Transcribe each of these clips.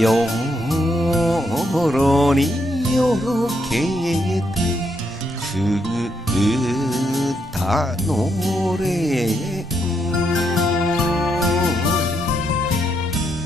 夜によけてく歌のれん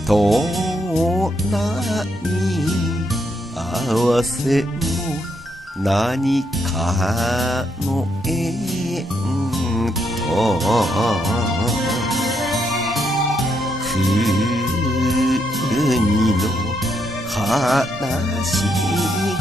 となに合わせも何かの縁と話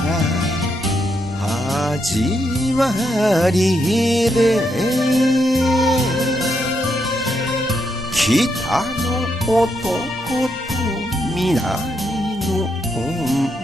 が始まりで。北の男と南の女。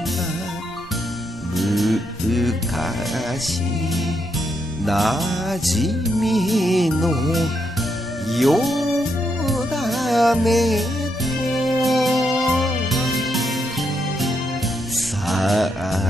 昔なじみのようだね。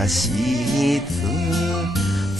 さしつ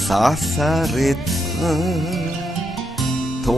刺されつ東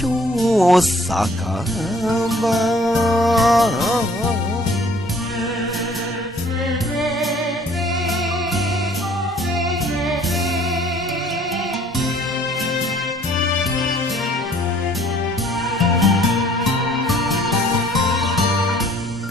京酒場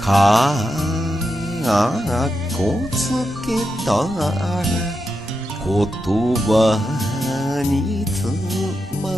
かっこつけたら言葉につま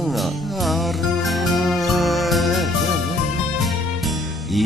る。い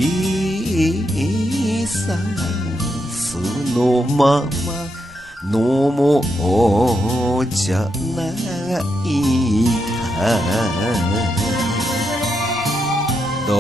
さそのまま飲もうじゃないか。ど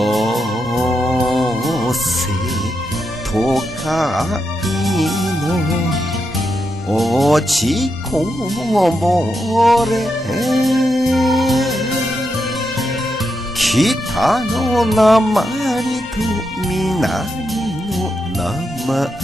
う都会の落ちこぼれ北の鉛と南の鉛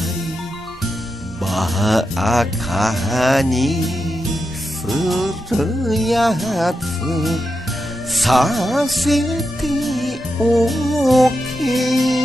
バカにするやつさせておけ。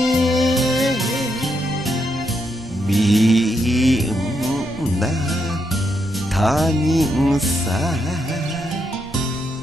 他人さ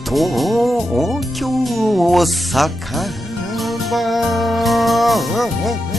東京酒場。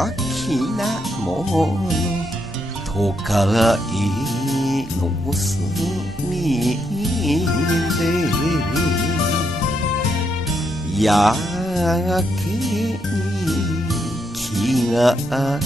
和気なもの都会の隅でやけに気が合う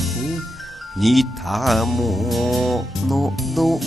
似たもの同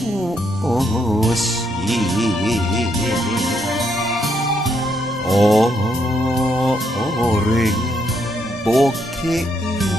士俺がボケなら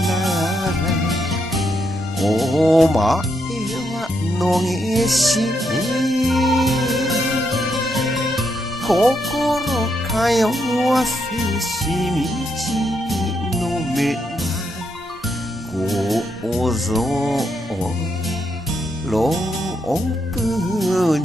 おーま、え、げし、心かよわせしみちみのめごうぞおろーくに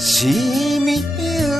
しみ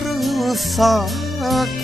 るさけ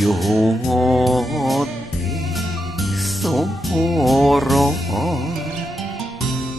ようそろ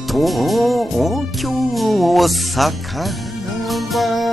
東京酒場